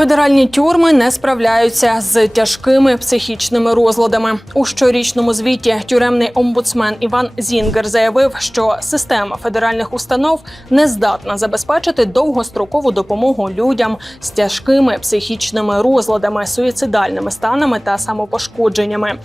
Федеральні тюрми не справляються з тяжкими психічними розладами. У щорічному звіті тюремний омбудсмен Іван Зінгер заявив, що система федеральних установ не здатна забезпечити довгострокову допомогу людям з тяжкими психічними розладами, суїцидальними станами та самопошкодженнями.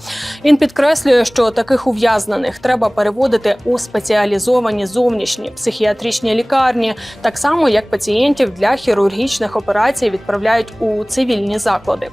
Він підкреслює, що таких ув'язнених треба переводити у спеціалізовані зовнішні психіатричні лікарні, так само як пацієнтів для хірургічних операцій відправляють у цивільні заклади.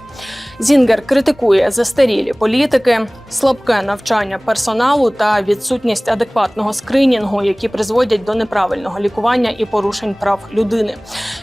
Зінгер критикує застарілі політики, слабке навчання персоналу та відсутність адекватного скринінгу, які призводять до неправильного лікування і порушень прав людини.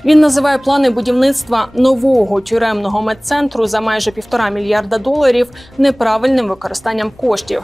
Він називає плани будівництва нового тюремного медцентру за майже півтора мільярда доларів неправильним використанням коштів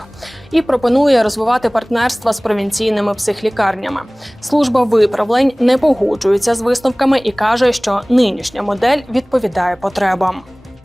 і пропонує розвивати партнерства з провінційними психлікарнями. Служба виправлень не погоджується з висновками і каже, що нинішня модель відповідає потребам.